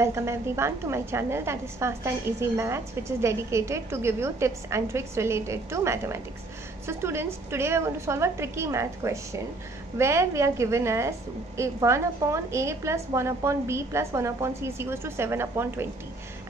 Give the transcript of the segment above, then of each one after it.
Welcome everyone to my channel that is Fast and Easy Maths which is dedicated to give you tips and tricks related to mathematics. So students, today we are going to solve a tricky math question where we are given as 1 upon a plus 1 upon b plus 1 upon c is equals to 7 upon 20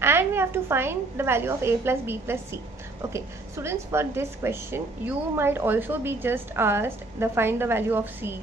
and we have to find the value of a plus b plus c. Okay, students for this question you might also be just asked the find the value of c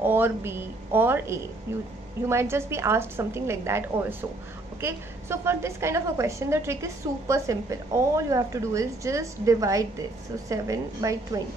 or b or a. You you might just be asked something like that also okay? So for this kind of a question the trick is super simple. All you have to do is just divide this. So 7 by 20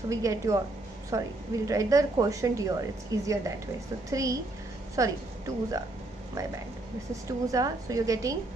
so we get your sorry we'll write the quotient here. It's easier that way. So 3 sorry 2s are my bad. This is 2s are so you're getting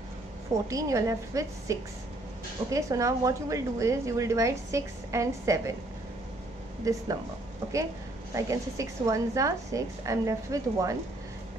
14 you're left with 6 okay so now what you will do is you will divide 6 and 7 this number okay? So I can say 6 ones are 6 I'm left with 1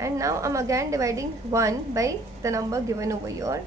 and now I'm again dividing 1 by the number given over here.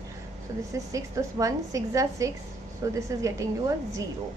So this is 6 plus 1 6 are 6 so this is getting you a 0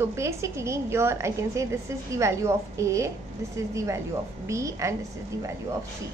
so basically here I can say this is the value of A this is the value of B and this is the value of C.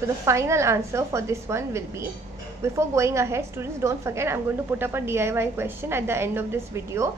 So the final answer for this one will be before going ahead students don't forget I'm going to put up a DIY question at the end of this video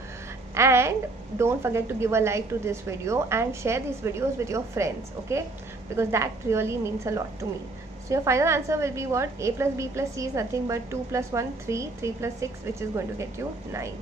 and don't forget to give a like to this video and share these videos with your friends okay? Because that really means a lot to me. So your final answer will be what? A plus b plus c is nothing but 2 plus 1 3 3 plus 6 which is going to get you 9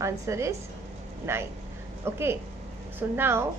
answer is 9 okay so now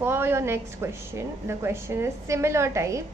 for your next question the question is similar type.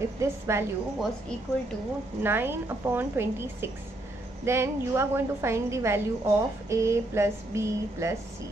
If this value was equal to 9 upon 26 then you are going to find the value of a plus b plus c.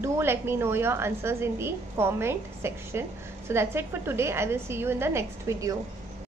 Do let me know your answers in the comment section. So that's it for today. I will see you in the next video